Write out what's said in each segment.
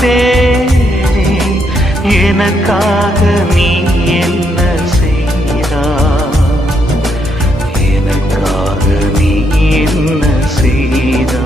தேனே எனக்காக நீ என்ன செய்தா எனக்காக நீ என்ன செய்தா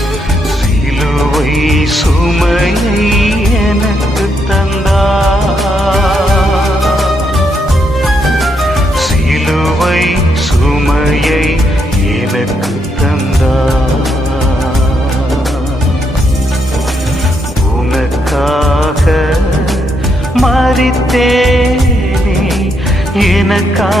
നിനക്കാ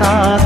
kaak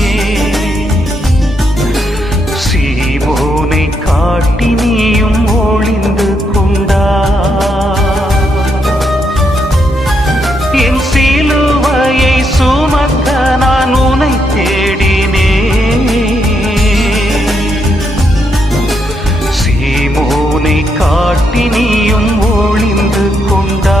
பட்டினியும் ஒளிந்து கொண்டா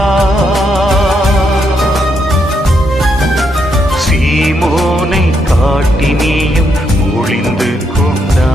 சீமோனை காட்டினியும் ஒளிந்து கொண்டா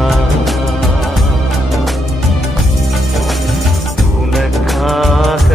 உனக்காக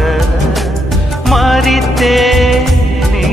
மறித்தேனே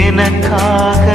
எனக்காக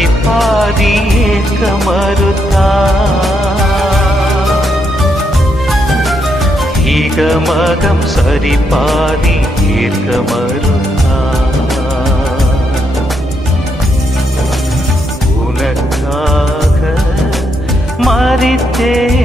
என்னை பாதி ஏற்க மறுத்தா? ஈக மகம் சரி பாதி ஏற்க மறுத்தா? உனக்காக மறித்தேனே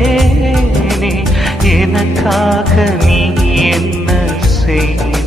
எனக்காக நீ என்ன செய்ய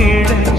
திழல்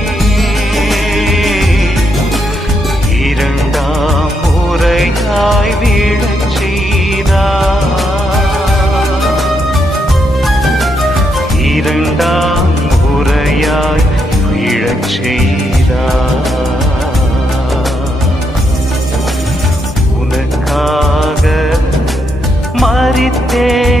birthday.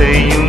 say you.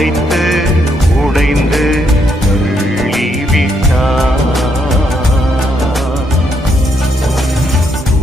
உடைத்து உடைந்து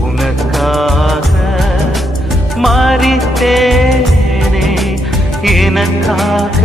உனக்காக மாறித்தேனே எனக்காக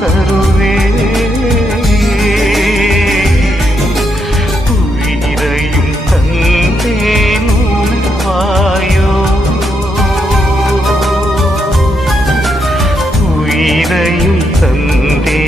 தருவே. குழி நிறையும் தந்தேன் உணர்வாயோ உயிரையும் தந்தே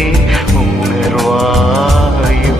உணர்வாயோ.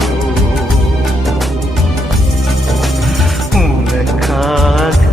உனக்காக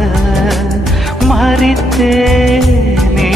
மறித்தேனே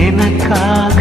எனக்காக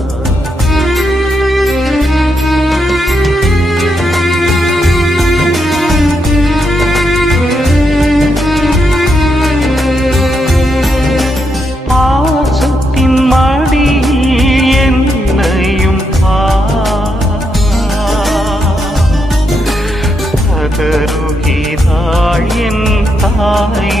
கருகிதாள் என் தாய்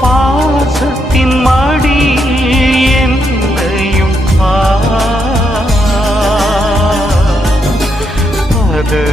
பாசத்தின் மடி என்னையும்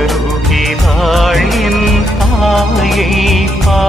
பதருகிதாள் என் தாயை பா.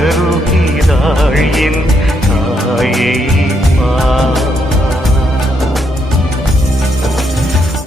பதருகிதாள் என் தாயை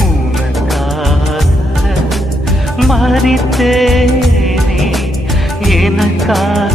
உனக்காக மறித்தேனே. எனக்காக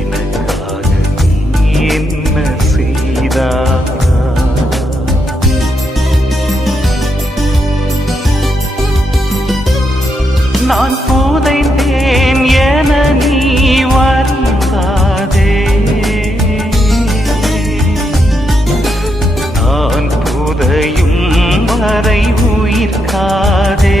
யாரை உயிர்காதே